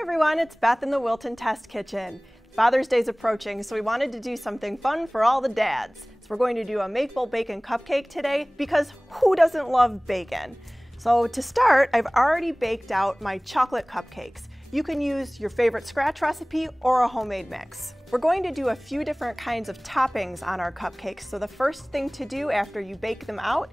everyone, it's Beth in the Wilton Test Kitchen. Father's Day is approaching, so we wanted to do something fun for all the dads. So we're going to do a maple bacon cupcake today because who doesn't love bacon? So to start, I've already baked out my chocolate cupcakes. You can use your favorite scratch recipe or a homemade mix. We're going to do a few different kinds of toppings on our cupcakes. So the first thing to do after you bake them out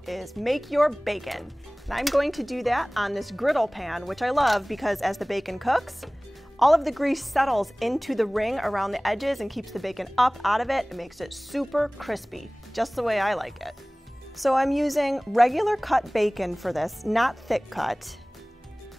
is make your bacon. And I'm going to do that on this griddle pan, which I love because as the bacon cooks, all of the grease settles into the ring around the edges and keeps the bacon up out of it. It makes it super crispy, just the way I like it. So I'm using regular cut bacon for this, not thick cut.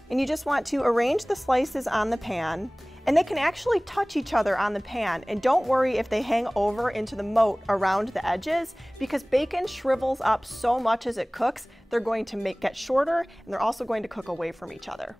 And you just want to arrange the slices on the pan and they can actually touch each other on the pan. And don't worry if they hang over into the moat around the edges because bacon shrivels up so much as it cooks, they're going to make get shorter and they're also going to cook away from each other.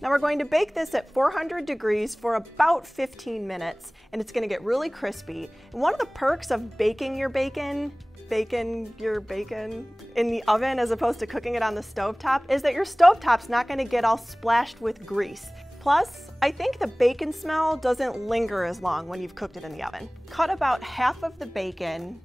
Now we're going to bake this at 400 degrees for about 15 minutes and it's gonna get really crispy. And one of the perks of baking your bacon bacon your bacon in the oven as opposed to cooking it on the stove top is that your stove top's not gonna get all splashed with grease. Plus, I think the bacon smell doesn't linger as long when you've cooked it in the oven. Cut about half of the bacon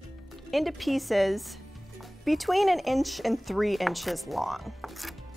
into pieces between an inch and three inches long.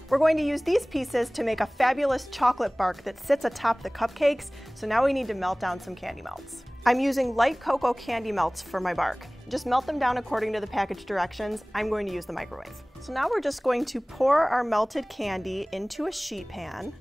We're going to use these pieces to make a fabulous chocolate bark that sits atop the cupcakes, so now we need to melt down some candy melts. I'm using light cocoa candy melts for my bark. Just melt them down according to the package directions. I'm going to use the microwave. So now we're just going to pour our melted candy into a sheet pan.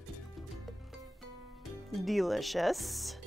Delicious.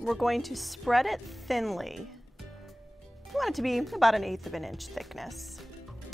We're going to spread it thinly. I want it to be about an eighth of an inch thickness.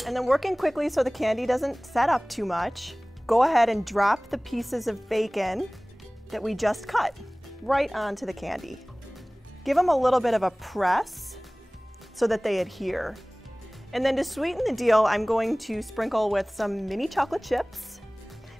And then working quickly so the candy doesn't set up too much, go ahead and drop the pieces of bacon that we just cut right onto the candy. Give them a little bit of a press so that they adhere. And then to sweeten the deal, I'm going to sprinkle with some mini chocolate chips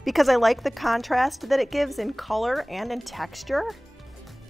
because I like the contrast that it gives in color and in texture.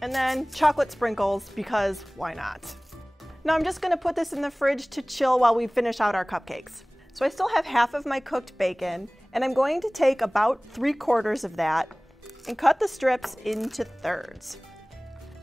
And then chocolate sprinkles because why not? Now I'm just gonna put this in the fridge to chill while we finish out our cupcakes. So I still have half of my cooked bacon and I'm going to take about three quarters of that and cut the strips into thirds.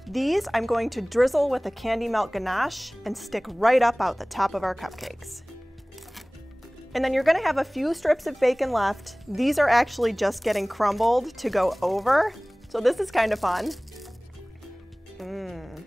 These I'm going to drizzle with a candy melt ganache and stick right up out the top of our cupcakes. And then you're gonna have a few strips of bacon left. These are actually just getting crumbled to go over. So this is kind of fun. Mmm.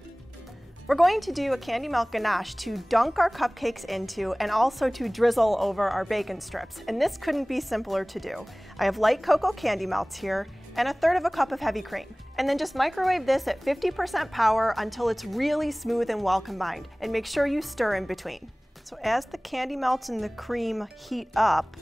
We're going to do a candy melt ganache to dunk our cupcakes into and also to drizzle over our bacon strips. And this couldn't be simpler to do. I have light cocoa candy melts here and a third of a cup of heavy cream. And then just microwave this at 50% power until it's really smooth and well combined. And make sure you stir in between. So as the candy melts and the cream heat up,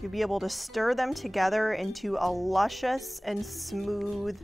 you'll be able to stir them together into a luscious and smooth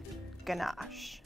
ganache.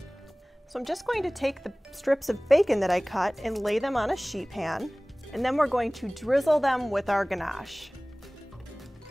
So I'm just going to take the strips of bacon that I cut and lay them on a sheet pan. And then we're going to drizzle them with our ganache.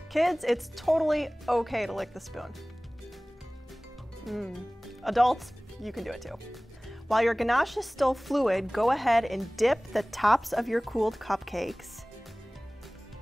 Kids, it's totally okay to lick the spoon. Mm. Adults, you can do it too. While your ganache is still fluid, go ahead and dip the tops of your cooled cupcakes.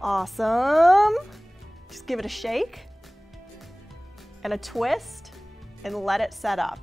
Awesome. Just give it a shake and a twist and let it set up.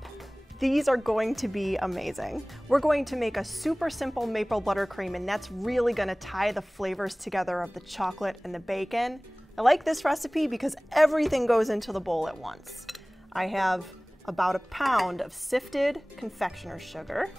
These are going to be amazing. We're going to make a super simple maple buttercream and that's really gonna tie the flavors together of the chocolate and the bacon. I like this recipe because everything goes into the bowl at once. I have about a pound of sifted confectioner's sugar,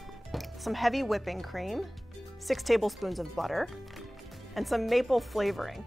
some heavy whipping cream, six tablespoons of butter, and some maple flavoring.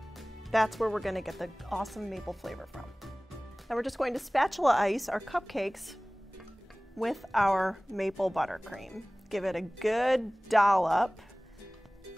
That's where we're gonna get the awesome maple flavor from. Now we're just going to spatula ice our cupcakes with our maple buttercream. Give it a good dollop.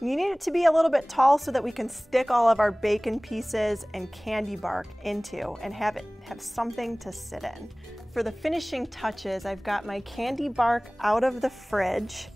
You need it to be a little bit tall so that we can stick all of our bacon pieces and candy bark into and have it have something to sit in. For the finishing touches, I've got my candy bark out of the fridge.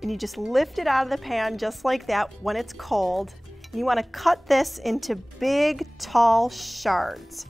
And you just lift it out of the pan just like that when it's cold. And you wanna cut this into big, tall shards.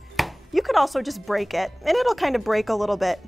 You could also just break it, and it'll kind of break a little bit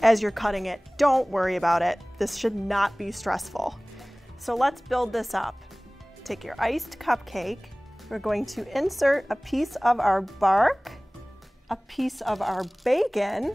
as you're cutting it. Don't worry about it. This should not be stressful. So let's build this up. Take your iced cupcake. We're going to insert a piece of our bark a piece of our bacon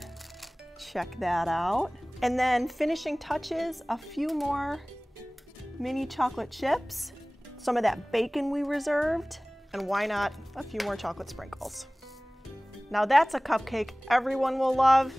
check that out. And then finishing touches, a few more mini chocolate chips, some of that bacon we reserved, and why not a few more chocolate sprinkles. Now that's a cupcake everyone will love,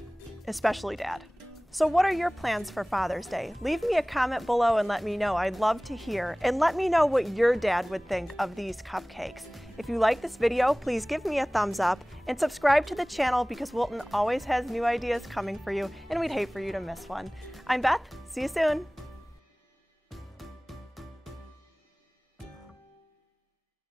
especially dad. So what are your plans for Father's Day? Leave me a comment below and let me know. I'd love to hear. And let me know what your dad would think of these cupcakes. If you like this video, please give me a thumbs up and subscribe to the channel because Wilton always has new ideas coming for you and we'd hate for you to miss one. I'm Beth, see you soon.